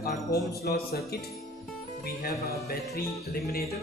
Ohm's law circuit, we have a battery eliminator,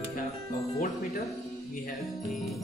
we have a voltmeter, we have a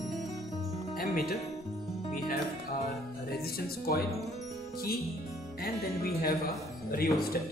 ammeter, we have a resistance coil, key, and then we have a rheostat.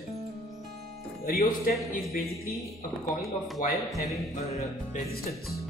A rheostat is basically a coil of wire having a resistance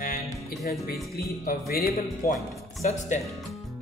and it has basically a variable point such that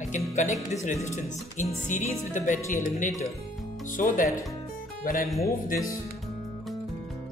I can connect this resistance in series with the battery eliminator so that when I move this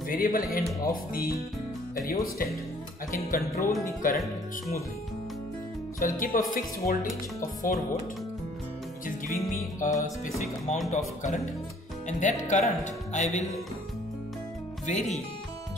variable end of the rheostat I can control the current smoothly. So I'll keep a fixed voltage of 4 volt which is giving me a specific amount of current and that current I will vary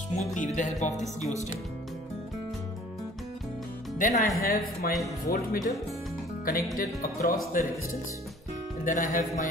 smoothly with the help of this rheostat. Then I have my voltmeter connected across the resistance and then I have my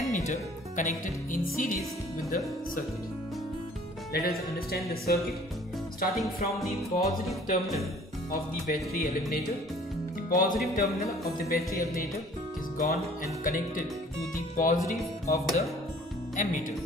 ammeter connected in series with the circuit. Let us understand the circuit starting from the positive terminal of the battery eliminator. The positive terminal of the battery eliminator is gone and connected to the positive of the ammeter.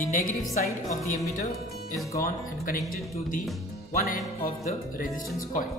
The negative side of the ammeter is gone and connected to the one end of the resistance coil.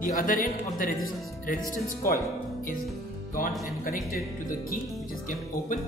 The other end of the resistance, resistance coil is gone and connected to the key which is kept open.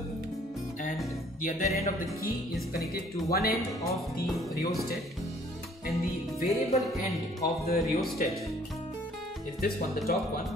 And the other end of the key is connected to one end of the rheostat. And the variable end of the rheostat is this one the top one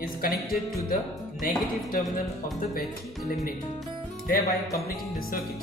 is connected to the negative terminal of the battery eliminator thereby completing the circuit.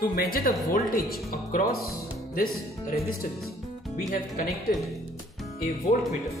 To measure the voltage across this resistance we have connected a voltmeter.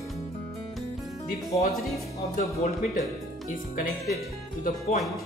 The positive of the voltmeter is connected to the point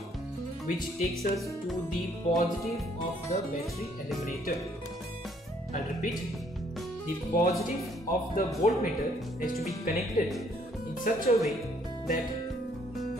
which takes us to the positive of the battery eliminator. I'll repeat. The positive of the voltmeter has to be connected in such a way that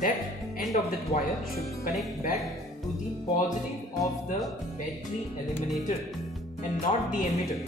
that end of that wire should connect back to the positive of the battery eliminator and not the ammeter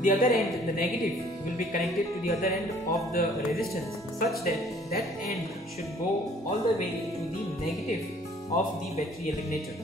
the other end, the negative, will be connected to the other end of the resistance such that that end should go all the way to the negative of the battery eliminator.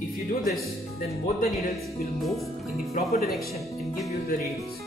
If you do this, then both the needles will move in the proper direction and give you the readings.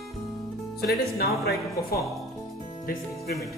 So let us now try to perform this experiment.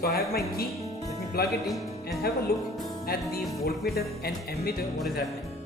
So I have my key, let me plug it in and have a look at the voltmeter and ammeter what is happening.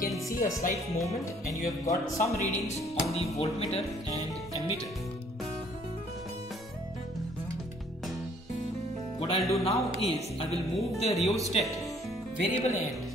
Can see a slight movement and you have got some readings on the voltmeter and ammeter. What I'll do now is I will move the rheostat variable end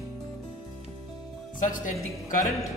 such that the current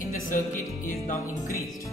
in the circuit is now increased.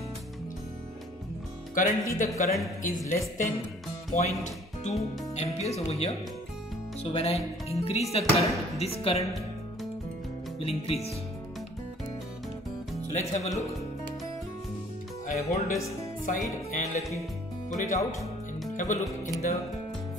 Currently the current is less than 0.2 amperes over here. So when I increase the current, this current will increase let's have a look. I hold this side and let me pull it out and have a look in the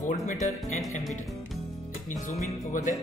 voltmeter and ammeter. Let me zoom in over there.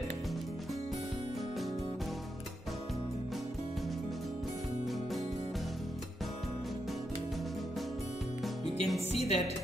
You can see that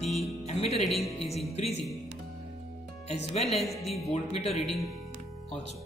the ammeter reading is increasing as well as the voltmeter reading also